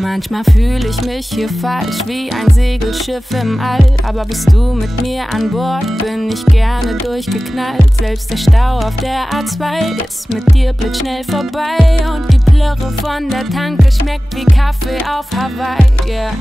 Manchmal fühle ich mich hier falsch wie ein Segelschiff im All. Aber bist du mit mir an Bord, bin ich gerne durchgeknallt. Selbst der Stau auf der A2 ist mit dir blitzschnell vorbei. Und die Plörre von der Tanke schmeckt wie Kaffee auf Hawaii. Yeah.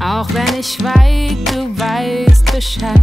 Auch wenn ich schweig, du weißt Bescheid.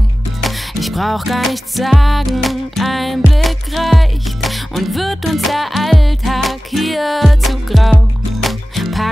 Ich brauch gar nichts sagen, ein Blick reicht. Und wird uns der Alltag hier zu grau,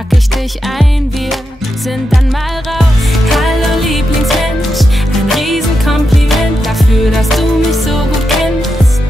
pack ich dich ein, wir sind dann mal raus. Hallo Lieblingsmensch, ein Riesenkompliment dafür, dass du mich so gut kennst.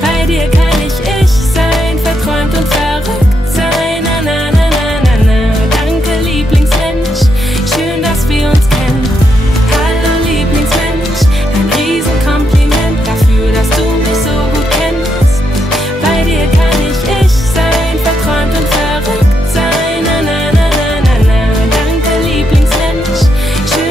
Bei dir kann ich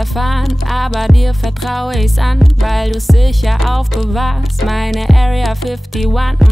erfahren, aber dir vertraue ich's an, weil du's sicher aufbewahrst. Meine Area 51,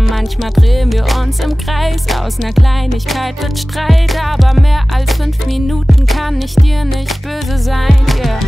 manchmal drehen wir uns im Kreis. Aus ner Kleinigkeit wird Streit, aber mehr als fünf Minuten kann ich dir nicht böse sein. Yeah.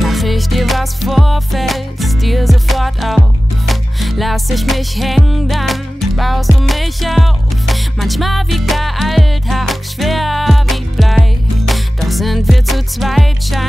Mach ich dir was vor, fällst dir sofort auf. Lass ich mich hängen, dann baust du mich auf. Manchmal wiegt der Alltag schwer wie Blei. Doch sind wir zu zweit, leicht.